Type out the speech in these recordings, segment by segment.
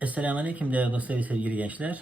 Esselamu Aleyküm değerli dostlar ve sevgili gençler.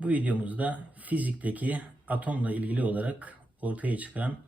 Bu videomuzda fizikteki atomla ilgili olarak ortaya çıkan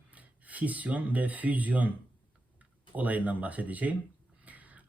fisyon ve füzyon olayından bahsedeceğim.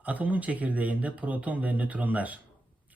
Atomun çekirdeğinde proton ve nötronlar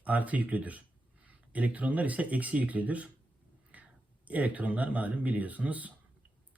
artı yüklüdür. Elektronlar ise eksi yüklüdür. Elektronlar malum biliyorsunuz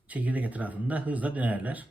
çekirdek etrafında hızla dönerler.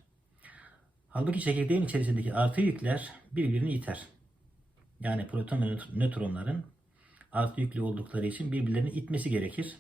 Halbuki çekirdeğin içerisindeki artı yükler birbirini iter. Yani proton ve nötr- nötronların artı yüklü oldukları için birbirlerini itmesi gerekir.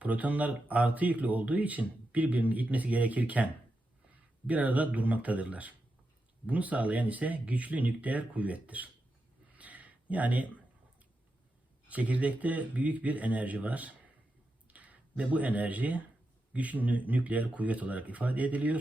Protonlar artı yüklü olduğu için birbirini itmesi gerekirken bir arada durmaktadırlar. Bunu sağlayan ise güçlü nükleer kuvvettir. Yani çekirdekte büyük bir enerji var ve bu enerji güçlü nü- nükleer kuvvet olarak ifade ediliyor.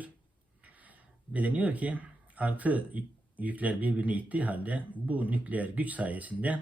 Ve deniyor ki artı yükler birbirini ittiği halde bu nükleer güç sayesinde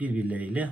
birbirleriyle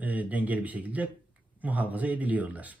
e, dengeli bir şekilde muhafaza ediliyorlar.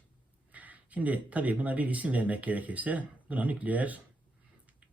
Şimdi tabii buna bir isim vermek gerekirse buna nükleer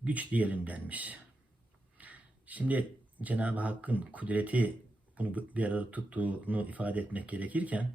güç diyelim denmiş. Şimdi Cenab-ı Hakk'ın kudreti bunu bir arada tuttuğunu ifade etmek gerekirken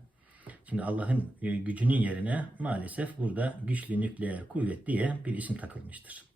şimdi Allah'ın e, gücünün yerine maalesef burada güçlü nükleer kuvvet diye bir isim takılmıştır.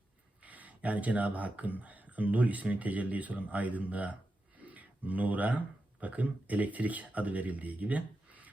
Yani Cenab-ı Hakk'ın nur isminin tecellisi olan aydınlığa, nura bakın elektrik adı verildiği gibi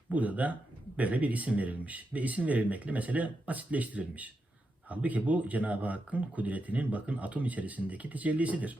burada da böyle bir isim verilmiş. Ve isim verilmekle mesele basitleştirilmiş. Halbuki bu Cenab-ı Hakk'ın kudretinin bakın atom içerisindeki tecellisidir.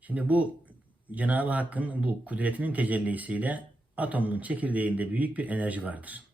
Şimdi bu Cenab-ı Hakk'ın bu kudretinin tecellisiyle atomun çekirdeğinde büyük bir enerji vardır.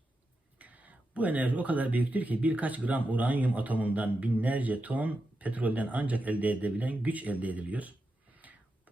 Bu enerji o kadar büyüktür ki birkaç gram uranyum atomundan binlerce ton petrolden ancak elde edebilen güç elde ediliyor.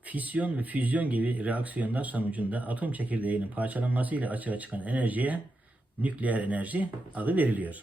Fisyon ve füzyon gibi reaksiyonlar sonucunda atom çekirdeğinin parçalanmasıyla açığa çıkan enerjiye nükleer enerji adı veriliyor.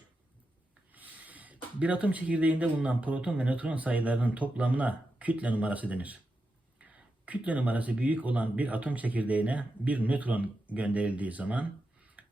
Bir atom çekirdeğinde bulunan proton ve nötron sayılarının toplamına kütle numarası denir. Kütle numarası büyük olan bir atom çekirdeğine bir nötron gönderildiği zaman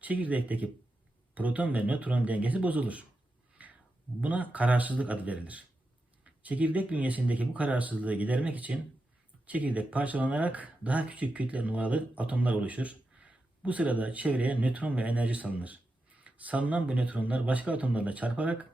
çekirdekteki proton ve nötron dengesi bozulur. Buna kararsızlık adı verilir. Çekirdek bünyesindeki bu kararsızlığı gidermek için çekirdek parçalanarak daha küçük kütle numaralı atomlar oluşur. Bu sırada çevreye nötron ve enerji salınır. Salınan bu nötronlar başka atomlarla çarparak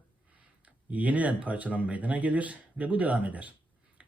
yeniden parçalanma meydana gelir ve bu devam eder.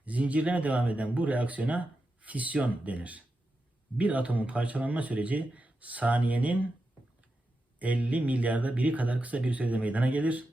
Zincirleme devam eden bu reaksiyona fisyon denir. Bir atomun parçalanma süreci saniyenin 50 milyarda biri kadar kısa bir sürede meydana gelir.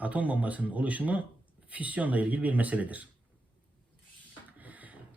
Atom bombasının oluşumu füsyonla ilgili bir meseledir.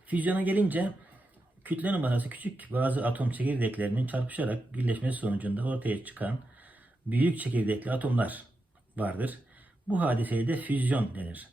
Füzyona gelince kütle numarası küçük bazı atom çekirdeklerinin çarpışarak birleşmesi sonucunda ortaya çıkan büyük çekirdekli atomlar vardır. Bu hadiseye de füzyon denir.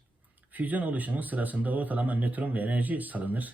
Füzyon oluşumu sırasında ortalama nötron ve enerji salınır.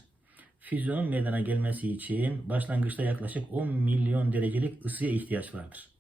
Füzyonun meydana gelmesi için başlangıçta yaklaşık 10 milyon derecelik ısıya ihtiyaç vardır.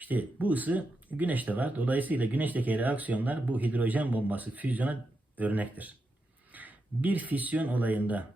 İşte bu ısı güneşte var. Dolayısıyla güneşteki reaksiyonlar bu hidrojen bombası füzyona örnektir. Bir fisyon olayında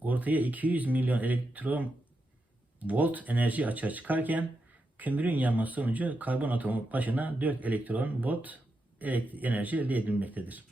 ortaya 200 milyon elektron volt enerji açığa çıkarken kömürün yanması sonucu karbon atomu başına 4 elektron volt enerji elde edilmektedir.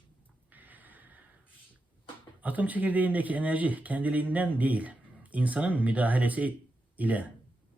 Atom çekirdeğindeki enerji kendiliğinden değil, insanın müdahalesi ile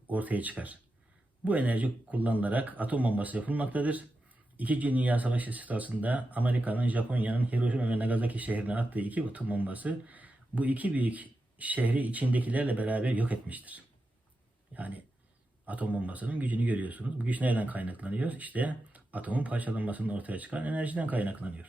ortaya çıkar. Bu enerji kullanılarak atom bombası yapılmaktadır. İkinci Dünya Savaşı sırasında Amerika'nın Japonya'nın Hiroşima ve Nagasaki şehrine attığı iki atom bombası bu iki büyük şehri içindekilerle beraber yok etmiştir. Yani atom bombasının gücünü görüyorsunuz. Bu güç nereden kaynaklanıyor? İşte atomun parçalanmasının ortaya çıkan enerjiden kaynaklanıyor.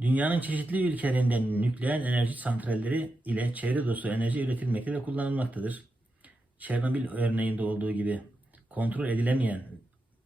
Dünyanın çeşitli ülkelerinde nükleer enerji santralleri ile çevre dostu enerji üretilmekte ve kullanılmaktadır. Çernobil örneğinde olduğu gibi kontrol edilemeyen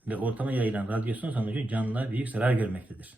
ve ortama yayılan radyasyon sonucu canlılar büyük zarar görmektedir.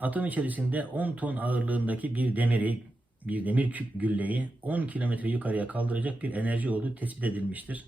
Atom içerisinde 10 ton ağırlığındaki bir demiri, bir demir küp gülleyi 10 kilometre yukarıya kaldıracak bir enerji olduğu tespit edilmiştir.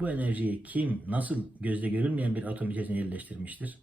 Bu enerjiyi kim, nasıl gözle görülmeyen bir atom içerisine yerleştirmiştir?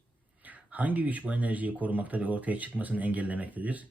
Hangi güç bu enerjiyi korumakta ve ortaya çıkmasını engellemektedir?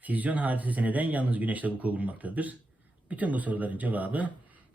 Füzyon hadisesi neden yalnız güneşte vuku bulmaktadır? Bütün bu soruların cevabı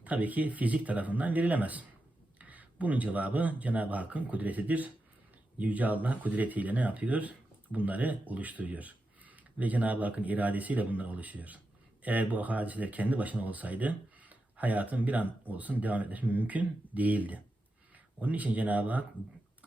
tabii ki fizik tarafından verilemez. Bunun cevabı Cenab-ı Hakk'ın kudretidir. Yüce Allah kudretiyle ne yapıyor? Bunları oluşturuyor. ve Cenab-ı Hakk'ın iradesiyle bunlar oluşuyor. Eğer bu hadiseler kendi başına olsaydı hayatın bir an olsun devam etmesi mümkün değildi. Onun için Cenab-ı Hak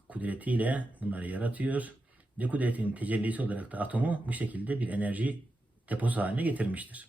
kudretiyle bunları yaratıyor ve kudretinin tecellisi olarak da atomu bu şekilde bir enerji deposu haline getirmiştir.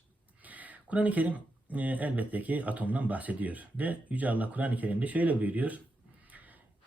Kur'an-ı Kerim e, elbette ki atomdan bahsediyor ve Yüce Allah Kur'an-ı Kerim'de şöyle buyuruyor.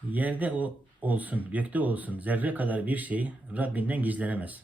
Yerde o olsun, gökte olsun zerre kadar bir şey Rabbinden gizlenemez.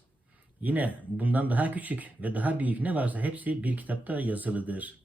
Yine bundan daha küçük ve daha büyük ne varsa hepsi bir kitapta yazılıdır.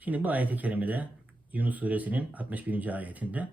Şimdi bu ayeti kerimede Yunus suresinin 61. ayetinde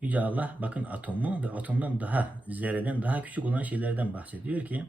Yüce Allah bakın atomu ve atomdan daha zerreden daha küçük olan şeylerden bahsediyor ki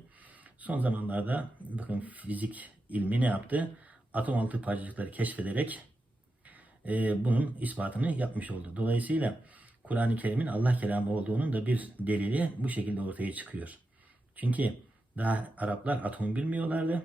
son zamanlarda bakın fizik ilmi ne yaptı? Atom altı parçacıkları keşfederek e, bunun ispatını yapmış oldu. Dolayısıyla Kur'an-ı Kerim'in Allah kelamı olduğunun da bir delili bu şekilde ortaya çıkıyor. Çünkü daha Araplar atomu bilmiyorlardı.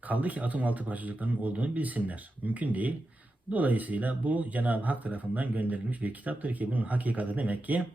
Kaldı ki atom altı parçacıklarının olduğunu bilsinler. Mümkün değil. Dolayısıyla bu Cenab-ı Hak tarafından gönderilmiş bir kitaptır ki bunun hakikati demek ki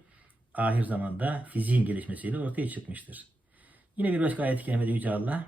ahir zamanda fiziğin gelişmesiyle ortaya çıkmıştır. Yine bir başka ayet-i kerimede Yüce Allah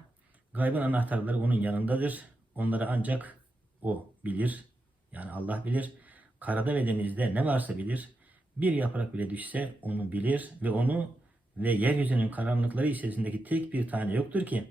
gaybın anahtarları onun yanındadır. Onları ancak o bilir. Yani Allah bilir. Karada ve denizde ne varsa bilir. Bir yaprak bile düşse onu bilir ve onu ve yeryüzünün karanlıkları içerisindeki tek bir tane yoktur ki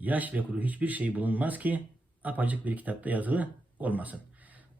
yaş ve kuru hiçbir şey bulunmaz ki apacık bir kitapta yazılı olmasın.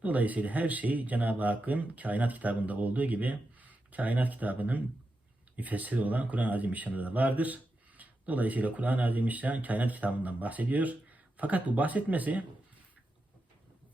Dolayısıyla her şey Cenab-ı Hakk'ın kainat kitabında olduğu gibi kainat kitabının müfessiri olan Kur'an-ı Azimüşşan'da da vardır. Dolayısıyla Kur'an-ı Azimüşşan kainat kitabından bahsediyor. Fakat bu bahsetmesi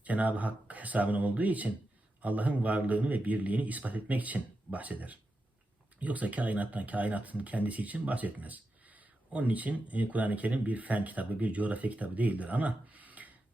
Cenab-ı Hak hesabına olduğu için Allah'ın varlığını ve birliğini ispat etmek için bahseder. Yoksa kainattan, kainatın kendisi için bahsetmez. Onun için e, Kur'an-ı Kerim bir fen kitabı, bir coğrafya kitabı değildir ama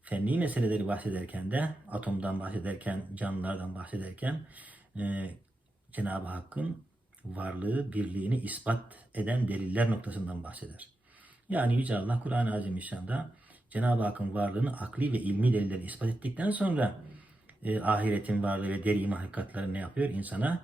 fenli meseleleri bahsederken de atomdan bahsederken, canlılardan bahsederken e, Cenab-ı Hakk'ın varlığı, birliğini ispat eden deliller noktasından bahseder. Yani Yüce Allah Kur'an-ı Azimüşşan'da Cenab-ı Hakk'ın varlığını akli ve ilmi delilleri ispat ettikten sonra e, ahiretin varlığı ve deri hakikatları ne yapıyor? insana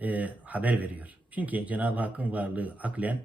e, haber veriyor. Çünkü Cenab-ı Hakk'ın varlığı aklen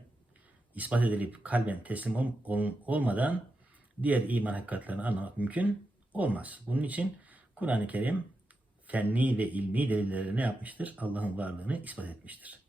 ispat edilip kalben teslim ol, ol, olmadan diğer iman hakikatlerini anlamak mümkün olmaz. Bunun için Kur'an-ı Kerim fenni ve ilmi delilleri ne yapmıştır? Allah'ın varlığını ispat etmiştir.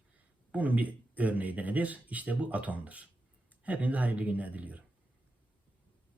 Bunun bir örneği de nedir? İşte bu atomdur. Hepinize hayırlı günler diliyorum.